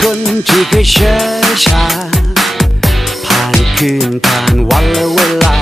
คนที่เคยเชื่อชา ผ่านคืนผ่านวันและเวลา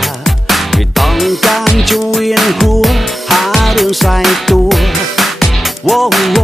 ไม่ต้องการจะเวียนหัว หาเรื่องใส่ตัวโว้โว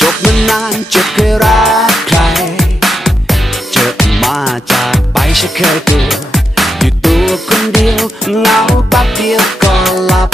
จบมานานจะเคยรักใคร เจอมาจากไปฉันเคยตัวอยู่ตัวคนเดียวเหงาแป๊บเดียวก็หลับ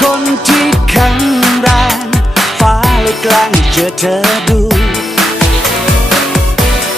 คนที่แข็งแรงฟ้าเลยกลางเจอเธอดู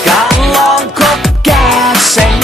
การลองคบแกเซ็ง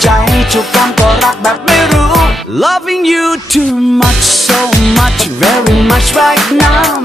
ใจจุกกำก็รักแบบไม่รู้ Loving you too much so much very much right now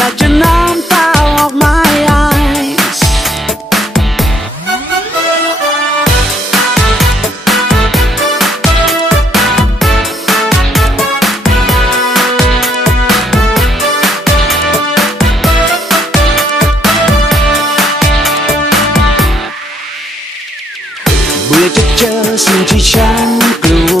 จะเจอสิ่งที่ฉันกลัว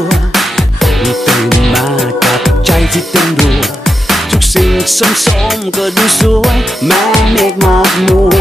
ตื่นมากับใจที่เต้นรัวทุกสิ่งสมๆก็ดูสวย แม้เมฆหมอกมัว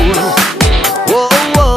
โอ้โอ้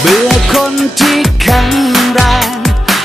เบื่อคนที่แข็งแรง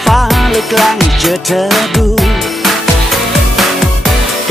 ฟ้าเลยกล้งเจอเธอดู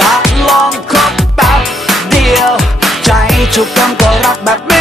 การลองคบแป๊บเดียว ใจจุกกำก็รักแบบ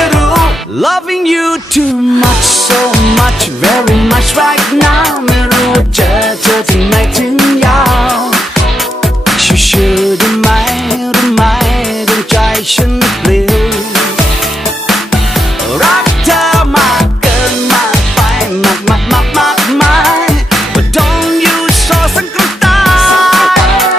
Loving you too much so much very much right now ไม่รู้ว่าเจอเธอที่ไหนถึง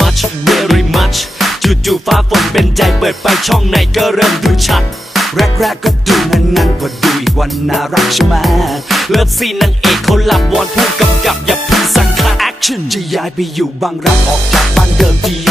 Much very much จู่ๆฟ้าฝนเป็นใจเปิดไปช่องไหนก็เริ่มดูชัด แรกๆก็ดูนั้นนั้นๆก็ดูอีกวันน่ารักใช่ไหมเลิฟซีนนางเอกเขาหลับวอนผู้กำกับอย่าพึ่งสั่งคา Action จะย้ายไปอยู่บางรักออกจากบ้านเดิมที่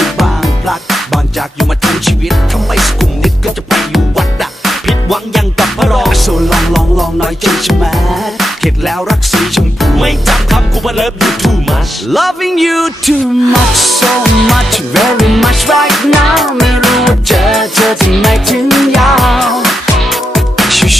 ็ดแล้วรักสีชมพูไม่จำคำกูว่าเลิฟ you too much Loving you too much so much very much right now ไม่รู้ว่าเจอเธอที่ไหนถึงยาว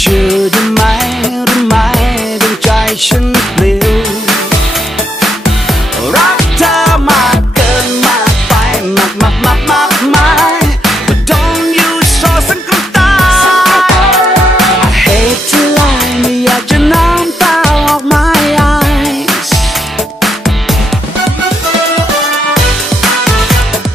ชิวๆได้ไหมได้ไหมดวงใจฉัน